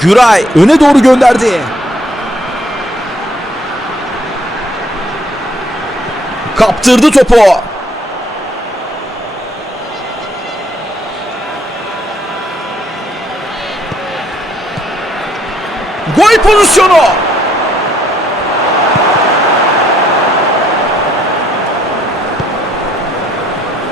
Güray öne doğru gönderdi. Kaptırdı topu. Gol pozisyonu.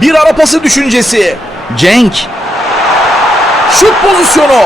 Bir ara pası düşüncesi. Cenk. Şut pozisyonu.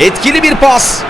Etkili bir pas.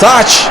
Taç.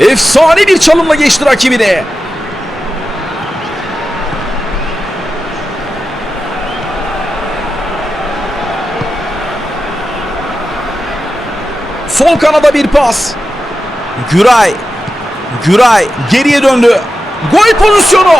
Efsane bir çalımla geçti rakibine. Sol kanada bir pas. Güray. Güray geriye döndü. Gol pozisyonu.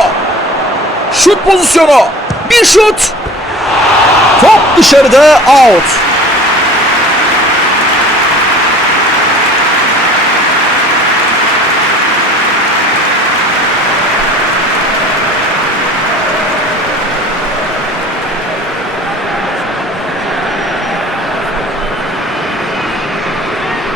Şut pozisyonu. Bir şut. Top dışarıda out.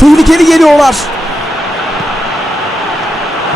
Tehlikeli geliyorlar.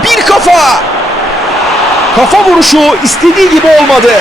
Bir kafa. Kafa vuruşu istediği gibi olmadı.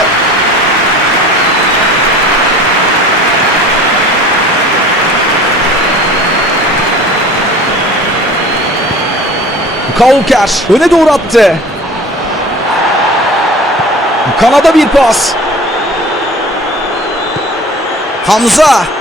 Kauker öne doğru attı. Kanada bir pas. Hamza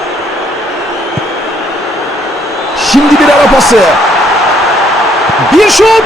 Şimdi bir ara pası. Bir şut.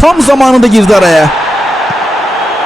Tam zamanında girdi araya.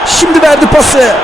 Şimdi verdi pası.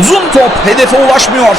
Uzun top hedefe ulaşmıyor.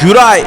Güray.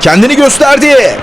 Kendini gösterdi.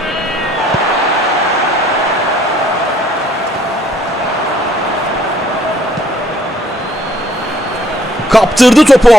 Kaptırdı topu.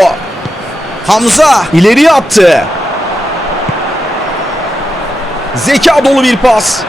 Hamza ileriye attı. Zeka dolu bir pas.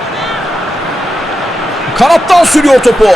Kanattan sürüyor topu.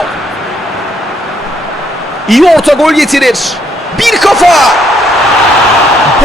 İyi orta gol getirir. Bir kafa.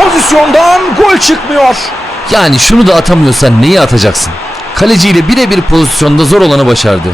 Pozisyondan gol çıkmıyor. Yani şunu da atamıyorsan neyi atacaksın? Kaleciyle birebir pozisyonda zor olanı başardı.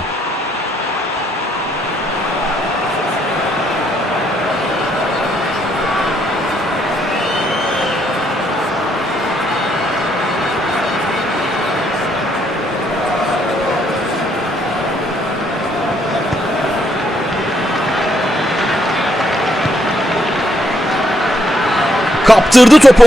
Kaptırdı topu.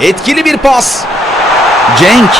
Etkili bir pas. Cenk.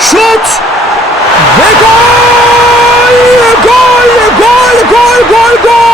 Şut. Ve gol! Gol! Gol! Gol! Gol! Gol!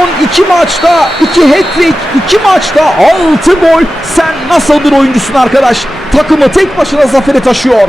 Son iki maçta iki hat-trick, iki maçta altı gol. Sen nasıl bir oyuncusun arkadaş? Takımı tek başına zafere taşıyor.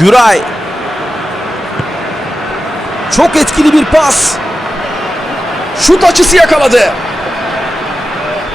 Güray. Çok etkili bir pas. Şut açısı yakaladı.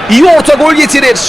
İyi orta gol getirir.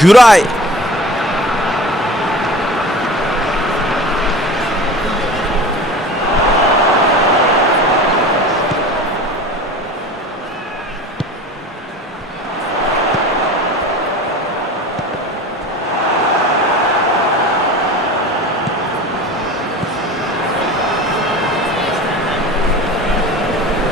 Güray.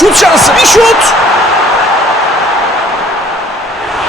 Şut şansı bir şut.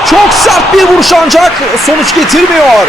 Çok sert bir vuruş ancak sonuç getirmiyor.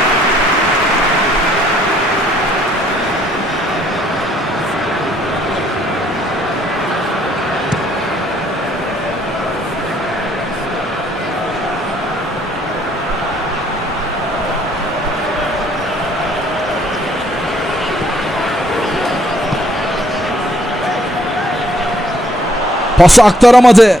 Pası aktaramadı.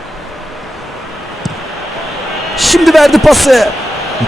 Şimdi verdi pası.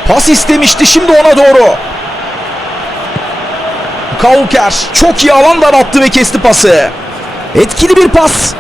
Pas istemişti şimdi ona doğru. Kauker çok iyi alan darattı ve kesti pası. Etkili bir pas.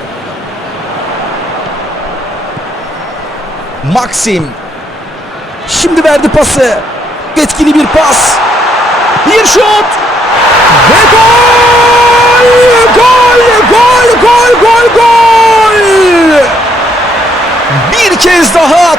Maxim. Şimdi verdi pası. Etkili bir pas. Bir şut. Ve gol! Gol! Gol! Gol! Gol! Gol!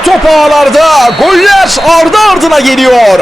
Top ağlarda. Goller ardı ardına geliyor.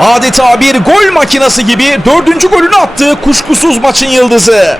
Adeta bir gol makinası gibi dördüncü golünü attı kuşkusuz maçın yıldızı.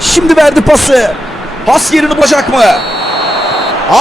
Şimdi verdi pası. Pas yerini bulacak mı?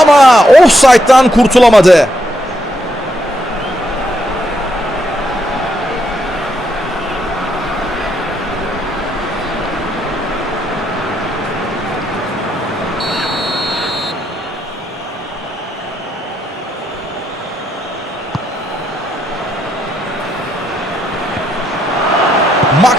Ama offside'dan kurtulamadı.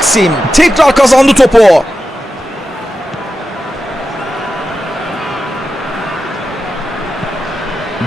Maxim tekrar kazandı topu.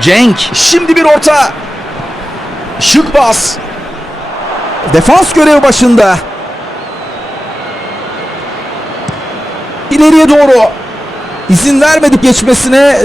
Cenk şimdi bir orta. Şık bas. Defans görevi başında. İleriye doğru. İzin vermedik geçmesine.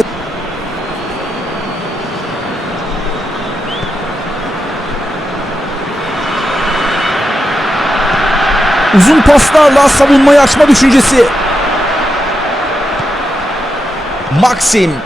Uzun paslarla savunmayı açma düşüncesi. Maxim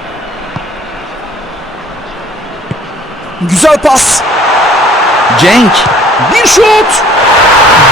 Güzel pas. Cenk. Bir şut.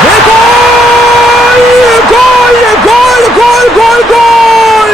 Ve gol! Gol! Gol! Gol! Gol! Gol!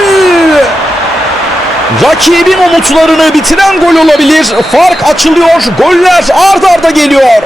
Rakibin umutlarını bitiren gol olabilir. Fark açılıyor. Goller ard arda geliyor.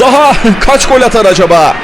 Daha kaç gol atar acaba?